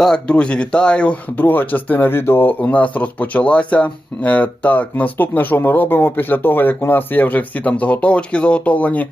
Так, друзі, вітаю. Друга частина відео у нас розпочалася. Е, так, наступне, що ми робимо після того, як у нас є вже всі там заготовочки заготовлені.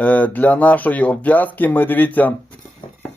Е, для нашої обв'язки ми дивіться,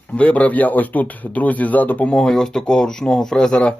вибрав я ось тут, друзі, за допомогою ось такого ручного фрезера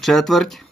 четверть.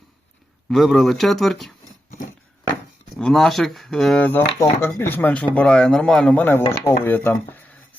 Вибрали четверть. В наших е, заготовках більш-менш вибирає нормально, мене влаштовує там.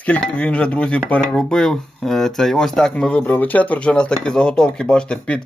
Скільки він вже, друзі, переробив. Е, цей. Ось так ми вибрали четверть. Вже у нас такі заготовки, бачите, під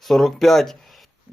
45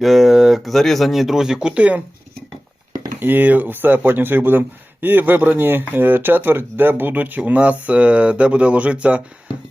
е, зарізані, друзі, кути. І все, потім собі будемо. І вибрані е, четверть, де будуть у нас, де буде ложитися,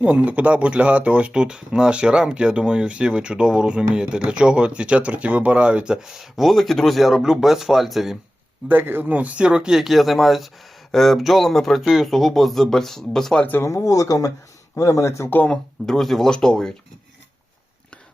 ну, куди будуть лягати ось тут наші рамки. Я думаю, всі ви чудово розумієте, для чого ці четверті вибираються. Вулики, друзі, я роблю безфальцеві. Де, ну, всі роки, які я займаюся бджолами, працюю сугубо з без, безфальцевими вуликами. Вони мене цілком, друзі, влаштовують.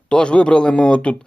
Тож, вибрали ми отут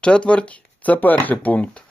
четверть, це перший пункт.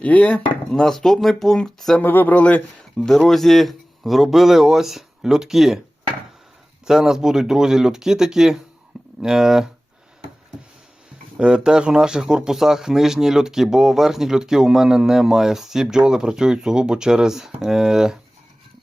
І наступний пункт це ми вибрали, друзі, зробили ось льотки. Це у нас будуть, друзі, льотки такі. Е, е, теж у наших корпусах нижні льотки, бо верхніх льотків у мене немає. Всі бджоли працюють сугубо через, е,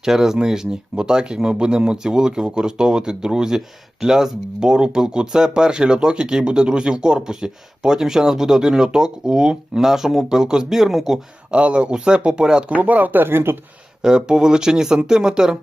через нижні. Бо так як ми будемо ці вулики використовувати, друзі, для збору пилку. Це перший льоток, який буде, друзі, в корпусі. Потім ще у нас буде один льоток у нашому пилкозбірнику. Але усе по порядку вибирав. Теж він тут е, по величині сантиметр.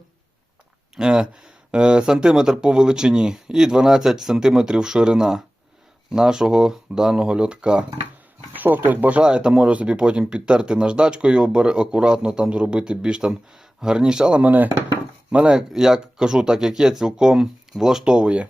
Е, е, сантиметр по величині і 12 сантиметрів ширина нашого даного льотка. Що хтось бажає, то може собі потім підтерти наждачкою акуратно там зробити більш там гарніше. Але мене, мене, як кажу, так як є, цілком влаштовує.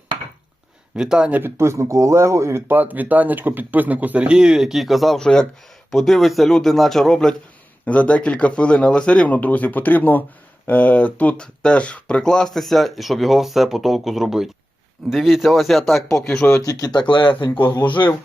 Вітання підписнику Олегу і вітаннячко підписнику Сергію, який казав, що як подивиться, люди наче роблять за декілька хвилин. Але все рівно, друзі, потрібно е, тут теж прикластися, і щоб його все по толку зробити. Дивіться, ось я так поки що тільки так легенько зложив,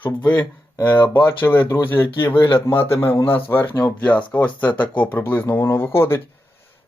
щоб ви е, бачили, друзі, який вигляд матиме у нас верхня обв'язка. Ось це тако приблизно воно виходить.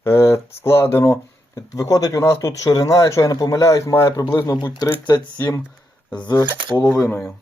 Е, складено. Виходить, у нас тут ширина, якщо я не помиляюсь, має приблизно бути 37 з половиною.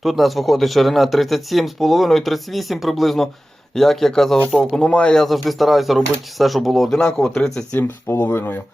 Тут у нас виходить ширина 37 з половиною, 38 приблизно, як яка заготовка. Ну, має, я завжди стараюся робити все, що було одинаково, 37 з половиною.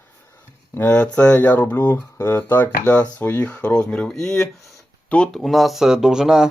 Е, Це я роблю е, так для своїх розмірів. І тут у нас довжина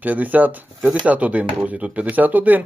50, 51, друзі. Тут 51.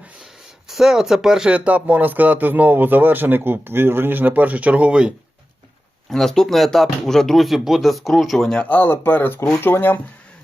Все, оце перший етап, можна сказати, знову завершений, вірніше, не перший черговий. Наступний етап, уже, друзі, буде скручування. Але перед скручуванням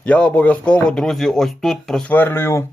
я обов'язково, друзі, ось тут просверлюю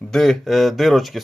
ди, е, дирочки.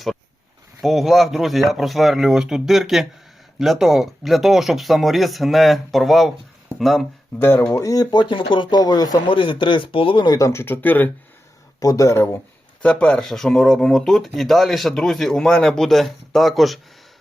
По углах, друзі, я просверлюю ось тут дирки. Для того, для того, щоб саморіз не порвав нам дерево. І потім використовую саморізи 3,5 там, чи 4 по дереву. Це перше, що ми робимо тут. І далі, друзі, у мене буде також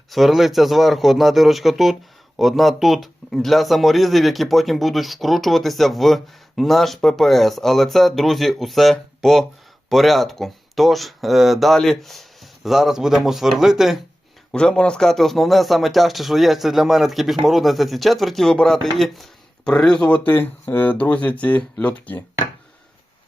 сверлиться зверху одна дирочка тут, одна тут для саморізів, які потім будуть вкручуватися в наш ППС. Але це, друзі, усе по порядку. Тож, е, далі зараз будемо сверлити. Уже можна сказати, основне, саме тяжче, що є, це для мене таке більш марудне, це ці четверті вибирати і прирізувати, е, друзі, ці льотки.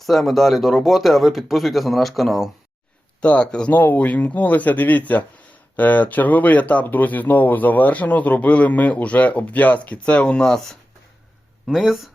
Все, ми далі до роботи, а ви підписуйтесь на наш канал. Так, знову вімкнулися, дивіться. Е, черговий етап, друзі, знову завершено. Зробили ми вже обв'язки. Це у нас низ,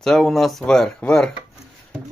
це у нас верх. Верх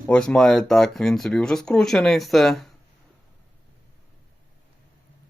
ось має так, він собі вже скручений все.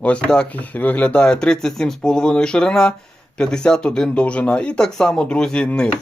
Ось так виглядає 37,5 ширина, 51 довжина. І так само, друзі, низ.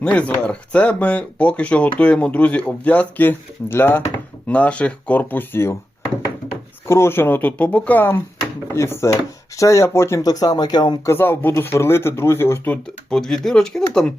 Низ верх. Це ми поки що готуємо, друзі, обв'язки для наших корпусів. Скручено тут по бокам і все. Ще я потім, так само, як я вам казав, буду сверлити, друзі, ось тут по дві дирочки, ну там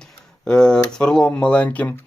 е, сверлом маленьким.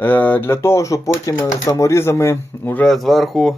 Е, для того, щоб потім е, саморізами вже зверху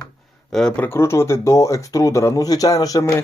е, прикручувати до екструдера. Ну, звичайно, що ми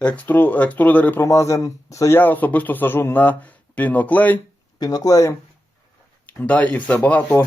екстру, екструдери промазуємо. Це я особисто сажу на піноклей. Піноклеєм. Дай і все багато,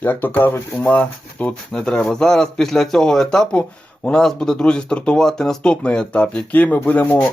як то кажуть, ума тут не треба. Зараз після цього етапу у нас буде, друзі, стартувати наступний етап, який ми будемо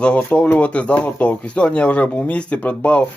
заготовлювати заготовки. Сьогодні я вже був в місті, придбав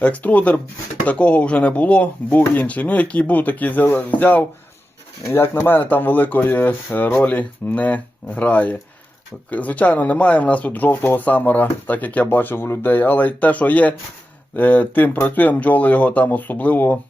екструдер, такого вже не було, був інший. Ну, який був, такий взяв-. Як на мене, там великої е, ролі не грає. Звичайно, немає в нас тут жовтого самара, так як я бачив у людей, але те, що є, тим працюємо, бджоли його там особливо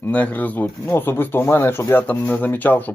не гризуть. Ну, особисто у мене, щоб я там не замічав, щоб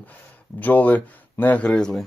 бджоли не гризли.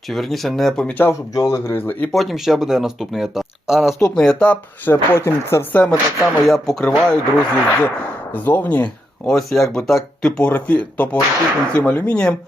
Чи верніше не помічав, щоб бджоли гризли. І потім ще буде наступний етап. А наступний етап, ще потім це все ми так само я покриваю, друзі, ззовні. Ось якби так типографі... топографічним цим алюмінієм.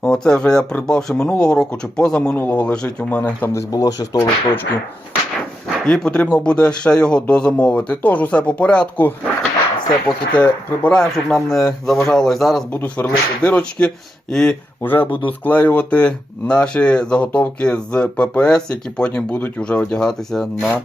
Оце вже я придбав ще минулого року чи позаминулого лежить у мене, там десь було ще 100 листочків. І потрібно буде ще його дозамовити. Тож усе по порядку. Все поки прибираємо, щоб нам не заважало. І зараз буду сверлити дирочки і вже буду склеювати наші заготовки з ППС, які потім будуть вже одягатися на,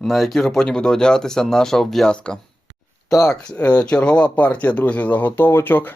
на які вже потім буде одягатися наша обв'язка. Так, е, чергова партія, друзі, заготовочок.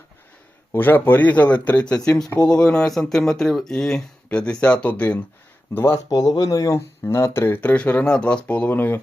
Уже порізали 37,5 см і 51 2,5 на 3. 3 ширина, 2,5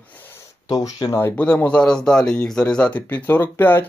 товщина. І будемо зараз далі їх зарізати під 45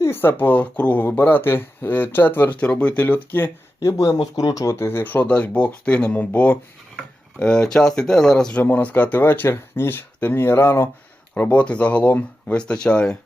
і все по кругу вибирати е, четверть, робити льотки і будемо скручувати, якщо дасть Бог встигнемо, бо е, час іде, зараз вже можна сказати вечір, ніч темніє рано, роботи загалом вистачає.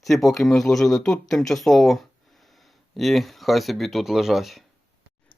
Ці поки ми зложили тут тимчасово і хай собі тут лежать.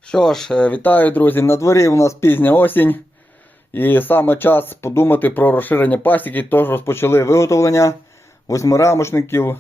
Що ж, е, вітаю, друзі! На дворі у нас пізня осінь. І саме час подумати про розширення пасіки. Тож розпочали виготовлення восьмирамочників, е,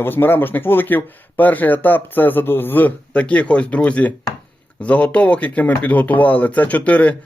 восьмирамочних вуликів. Перший етап це з, таких ось, друзі, заготовок, які ми підготували. Це 4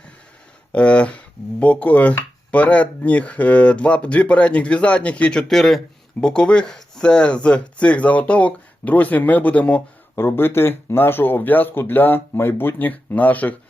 е, бок, е, передніх, е, два, дві передніх, дві задніх і 4 бокових. Це з цих заготовок, друзі, ми будемо робити нашу обв'язку для майбутніх наших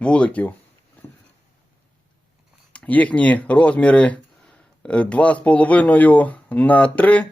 вуликів. Їхні розміри е, 2,5 на 3,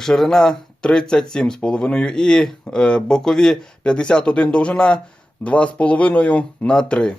ширина 37,5 і е, бокові 51 довжина 2,5 на 3.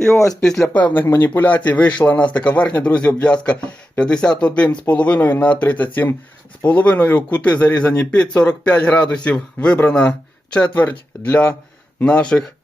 І ось після певних маніпуляцій вийшла у нас така верхня, друзі, обв'язка 51,5 на 37,5. Кути зарізані під 45 градусів. Вибрана четверть для наших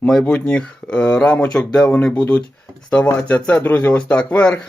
майбутніх е, рамочок, де вони будуть ставатися. Це, друзі, ось так верх.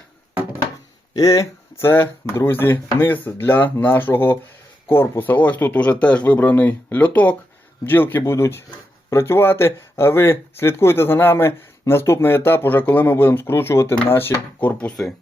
І це, друзі, низ для нашого корпуса. Ось тут уже теж вибраний льоток. Бджілки будуть працювати. А ви слідкуйте за нами. Наступний етап, уже коли ми будемо скручувати наші корпуси.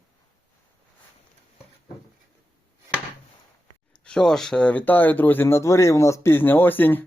Що ж, е, вітаю, друзі! На дворі у нас пізня осінь.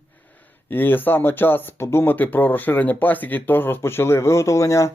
І саме час подумати про розширення пасіки. Тож розпочали виготовлення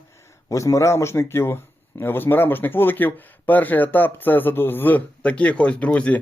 восьмирамочників, е, восьмирамочних вуликів. Перший етап це з, таких ось, друзі,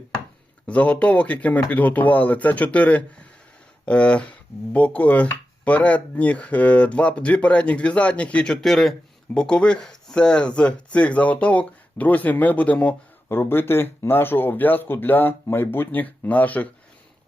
заготовок, які ми підготували. Це 4 е, бок, е, передніх, е, два, дві передніх, дві задніх і 4 бокових. Це з цих заготовок, друзі, ми будемо робити нашу обв'язку для майбутніх наших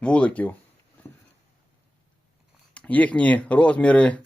вуликів. Їхні розміри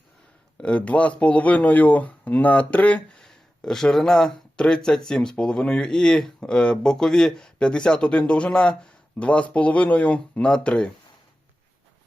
е, 2,5 на 3, ширина 37,5 і е, бокові 51 довжина 2,5 на 3.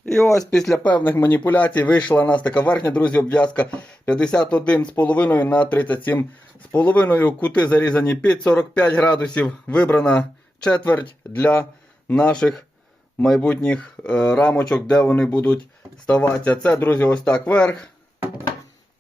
І ось після певних маніпуляцій вийшла у нас така верхня, друзі, обв'язка 51,5 на 37,5. Кути зарізані під 45 градусів. Вибрана четверть для наших майбутніх е, рамочок, де вони будуть ставатися. Це, друзі, ось так верх.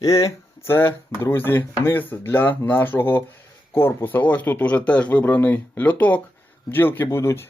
І це, друзі, низ для нашого корпуса. Ось тут уже теж вибраний льоток. Бджілки будуть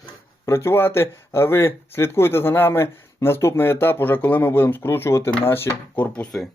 працювати. А ви слідкуйте за нами. Наступний етап, уже коли ми будемо скручувати наші корпуси.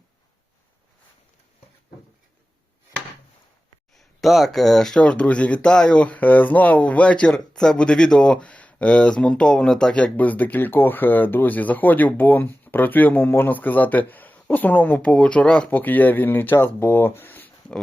Так, е, що ж, друзі, вітаю. Е, Знову вечір. Це буде відео е, змонтоване так якби з декількох друзів заходів, бо працюємо, можна сказати, в основному по вечорах, поки є вільний час, бо,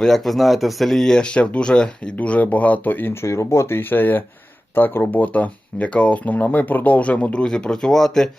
як ви знаєте, в селі є ще дуже і дуже багато іншої роботи. І ще є так робота, яка основна. Ми продовжуємо, друзі, працювати.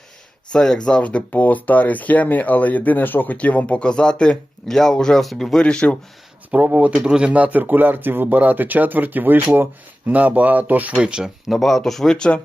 Все, як завжди, по старій схемі, але єдине, що хотів вам показати, я вже собі вирішив, спробувати, друзі, на циркулярці вибирати четверті вийшло набагато швидше. Набагато швидше.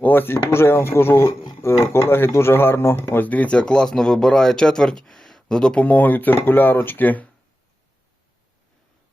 Ось і дуже я вам скажу, е, колеги, дуже гарно. Ось дивіться, класно вибирає четверть за допомогою циркулярочки.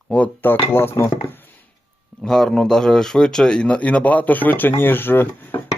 От так класно. Гарно, навіть швидше і, на- і набагато швидше, ніж е,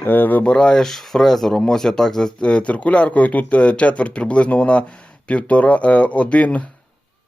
вибираєш фрезером. Ось я так за е, циркуляркою. Тут е, четверть приблизно вона півтора, е, 1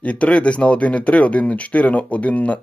і 3, десь на 1,3, 1,4, на 1 на,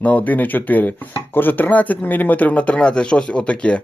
на 1,4. Коротше, 13 мм на 13, щось отаке.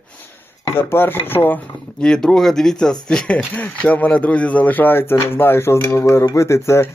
Це перше, що. І друге, дивіться, що в мене, друзі, залишається, не знаю, що з ними буде робити. Це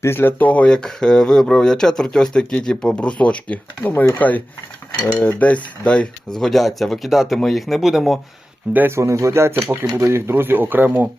після того, як е, вибрав я четверть, ось такі, типу, брусочки. Думаю, хай е, десь дай згодяться. Викидати ми їх не будемо. Десь вони згодяться, поки буду їх, друзі, окремо,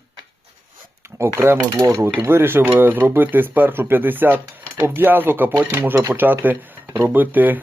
окремо зложувати. Вирішив е, зробити спершу 50 обв'язок, а потім уже почати робити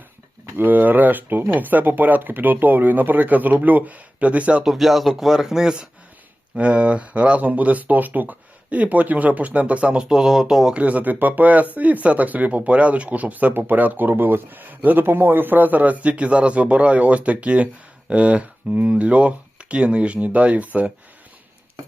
решту. Ну, все по порядку підготовлюю. Наприклад, зроблю 50 обв'язок вверх-низ. Разом буде 100 штук. І потім вже почнемо так само 100 заготовок різати ППС і все так собі по порядочку, щоб все по порядку робилось. За допомогою фрезера стільки зараз вибираю ось такі е, льотки нижні, да, і все.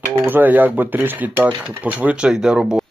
То вже якби трішки так пошвидше йде робота.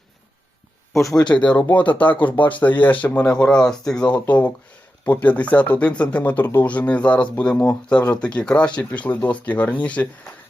Пошвидше йде робота. Також, бачите, є ще в мене гора з цих заготовок по 51 см довжини. Зараз будемо, це вже такі кращі пішли доски, гарніші.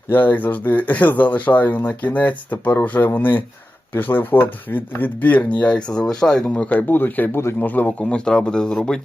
Я їх завжди залишаю на кінець. Тепер вже вони пішли в ход від, відбірні. Я їх залишаю. Думаю, хай будуть, хай будуть, можливо, комусь треба буде зробити.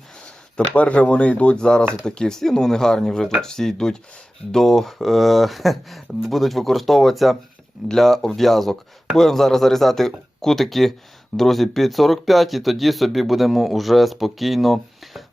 Тепер же вони йдуть зараз такі всі, ну вони гарні вже тут всі йдуть до е, будуть використовуватися для обв'язок. Будемо зараз зарізати кутики, друзі, під 45 і тоді собі будемо вже спокійно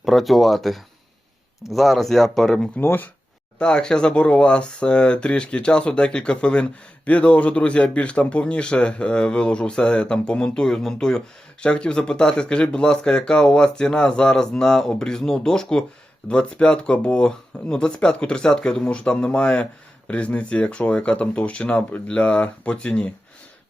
працювати. Зараз я перемкнусь. Так, ще заберу вас е, трішки часу, декілька хвилин. Відео вже, друзі, я більш там повніше е, виложу, все я там помонтую, змонтую. Ще хотів запитати, скажіть, будь ласка, яка у вас ціна зараз на обрізну дошку 25-ку або ну, 25-ку, 30-ку, я думаю, що там немає різниці, якщо яка там товщина для, по ціні.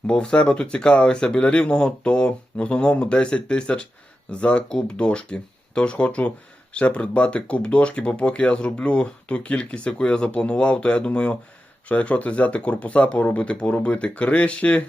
Бо в себе тут цікавився біля рівного, то в основному 10 тисяч за куб дошки. Тож хочу ще придбати куб дошки, бо поки я зроблю ту кількість, яку я запланував, то я думаю, що якщо це взяти корпуса, поробити, поробити криші.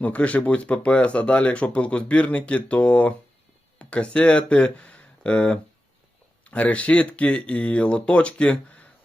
Ну, криші будуть з ППС, а далі, якщо пилкозбірники, то касети, е, решітки і лоточки,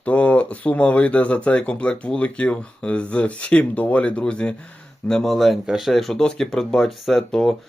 то сума вийде за цей комплект вуликів з всім доволі, друзі, немаленька. Ще якщо доски придбати все, то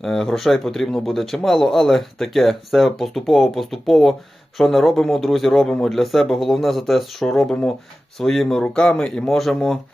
грошей потрібно буде чимало, але таке все поступово-поступово. Що не робимо, друзі, робимо для себе. Головне за те, що робимо своїми руками і можемо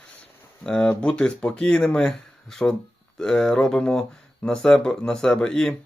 е, бути спокійними, що е, робимо на себе, на себе і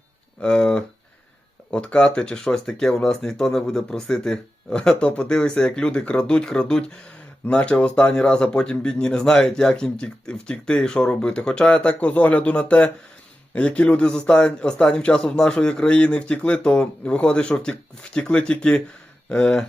е, откати чи щось таке у нас ніхто не буде просити. То подивися, як люди крадуть, крадуть, наче в останній раз, а потім бідні не знають, як їм втікти і що робити. Хоча я так з огляду на те, які люди з остан... останнім часом з нашої країни втікли, то виходить, що втік... втікли тільки е...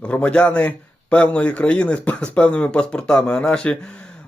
громадяни певної країни з, з певними паспортами, а наші,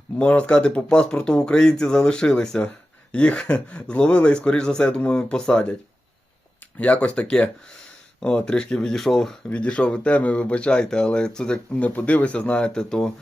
можна сказати, по паспорту українці залишилися. Їх зловили і, скоріш за все, я думаю, посадять. Якось таке. О, трішки відійшов, відійшов від теми, вибачайте, але тут як не подивишся, знаєте, то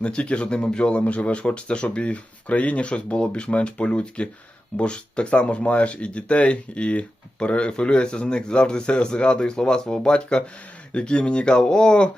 не тільки ж одними бджолами живеш, хочеться, щоб і в країні щось було більш-менш по-людськи. Бо ж так само ж маєш і дітей, і перефилюєшся за них, завжди згадую слова свого батька, який мені казав, о,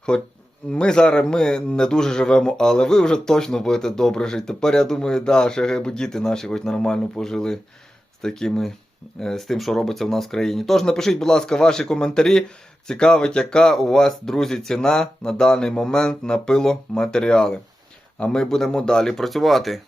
хоч ми зараз ми не дуже живемо, але ви вже точно будете добре жити. Тепер я думаю, да, ще хай діти наші хоч нормально пожили з такими. е, З тим, що робиться в нас в країні. Тож напишіть, будь ласка, ваші коментарі. Цікавить, яка у вас, друзі, ціна на даний момент на пиломатеріали. А ми будемо далі працювати.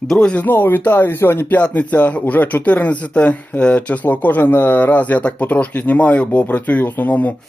Друзі, знову вітаю. Сьогодні п'ятниця, уже 14 е, число. Кожен е, раз я так потрошки знімаю, бо працюю в основному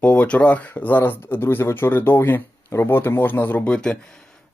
по вечорах. Зараз, друзі, вечори довгі. Роботи можна зробити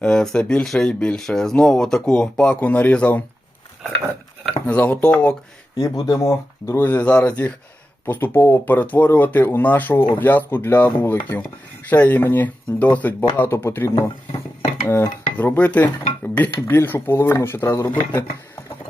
е, все більше і більше. Знову таку паку нарізав заготовок і будемо, друзі, зараз їх поступово перетворювати у нашу обв'язку для вуликів. Ще її мені досить багато потрібно зробити. Більшу половину ще треба зробити.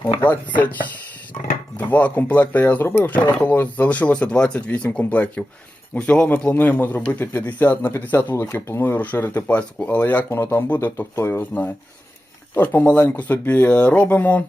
О, 22 комплекти я зробив, вчора залишилося 28 комплектів. Усього ми плануємо зробити 50, на 50 вуликів, планую розширити пасіку, але як воно там буде, то хто його знає. Тож помаленьку собі е, робимо.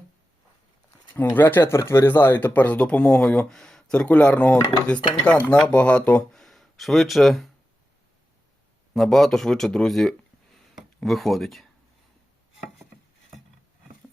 Ну, Вже четверть вирізаю тепер за допомогою циркулярного друзі станка набагато швидше. Набагато швидше, друзі, виходить.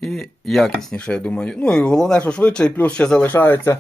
І якісніше, я думаю. Ну і головне, що швидше, і плюс ще залишаються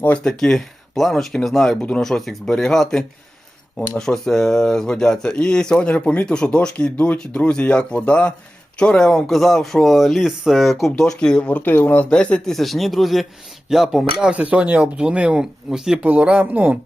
ось такі планочки, не знаю, буду на щось їх зберігати. О, на щось е, згодяться. І сьогодні вже помітив, що дошки йдуть, друзі, як вода. Вчора я вам казав, що ліс е, куб дошки вартує у нас 10 тисяч. Ні, друзі. Я помилявся. Сьогодні я обдзвонив усі пилорами. Ну,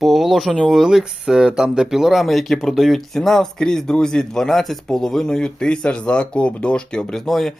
по оголошенню OLX, е, там де пілорами, які продають ціна, скрізь, друзі, 12,5 тисяч за куб дошки обрізної,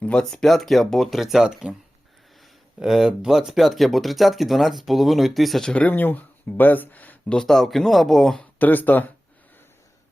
25 або 30-ки. 25 або 30-ки 12,5 тисяч гривнів без доставки. Ну або 300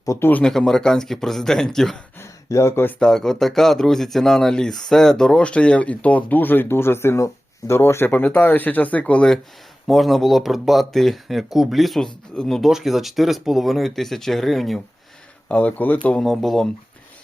потужних американських президентів. Якось так. Отака, друзі, ціна на ліс. Все дорожчає і то дуже і дуже сильно дорожче. Пам'ятаю ще часи, коли можна було придбати куб лісу, ну, дошки за 4,5 тисячі гривнів. Але коли то воно було.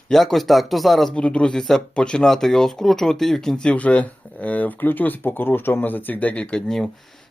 Якось так. То зараз буду, друзі, це починати його скручувати і в кінці вже е, включусь, покажу, що ми за цих декілька днів,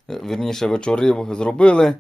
е, вірніше вечорів зробили.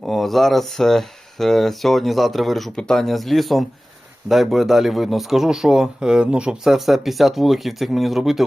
О, зараз е, е, сьогодні-завтра вирішу питання з лісом. Дай буде далі видно. Скажу, що е, ну, щоб це все 50 вуликів цих мені зробити,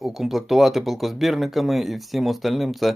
укомплектувати пилкозбірниками і всім остальним, це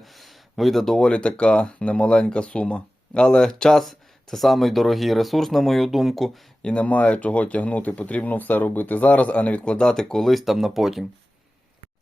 вийде доволі така немаленька сума. Але час це самий дорогий ресурс, на мою думку, і немає чого тягнути. Потрібно все робити зараз, а не відкладати колись там на потім.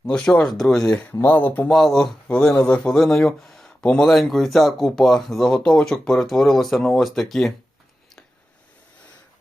Ну що ж, друзі, мало-помалу, хвилина за хвилиною. Помаленьку і ця купа заготовочок перетворилася на ось такі.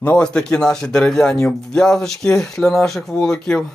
На ось такі наші дерев'яні обв'язочки для наших вуликів.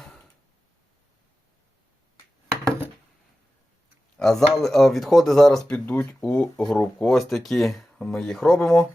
А, відходи зараз підуть у грубку. Ось такі ми їх робимо.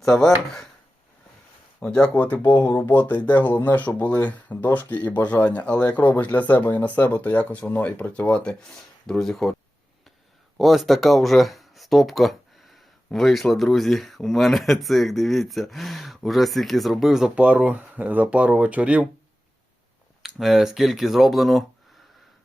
Це верх. Ну, дякувати Богу, робота йде. Головне, щоб були дошки і бажання. Але як робиш для себе і на себе, то якось воно і працювати, друзі, хоче. Ось така вже стопка вийшла, друзі. У мене цих, дивіться. Уже скільки зробив за пару, за пару вечорів. Е, скільки зроблено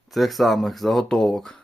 цих самих заготовок.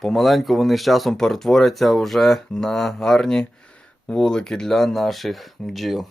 Помаленьку вони з часом перетворяться вже на гарні вулики для наших бджіл.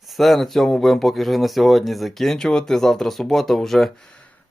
Все, на цьому будемо поки що на сьогодні закінчувати. Завтра субота вже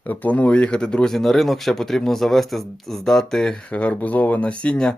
планую їхати, друзі, на ринок. Ще потрібно завести, здати гарбузове насіння,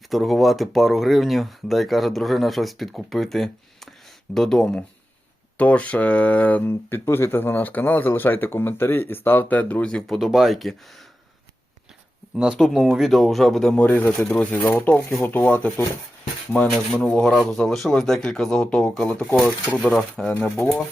вторгувати пару гривнів, дай каже дружина щось підкупити додому. Тож, е, підписуйтесь на наш канал, залишайте коментарі і ставте, друзі, вподобайки. В наступному відео вже будемо різати, друзі, заготовки готувати. Тут в мене з минулого разу залишилось декілька заготовок, але такого екструдера е, не було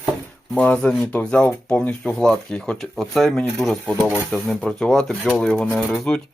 магазині, то взяв повністю гладкий. Хоч оцей мені дуже сподобався з ним працювати, бджоли його не гризуть.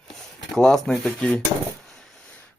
Класний такий.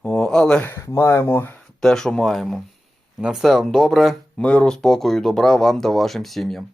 О, але маємо те, що маємо. На все вам добре, миру, спокою, добра вам та вашим сім'ям.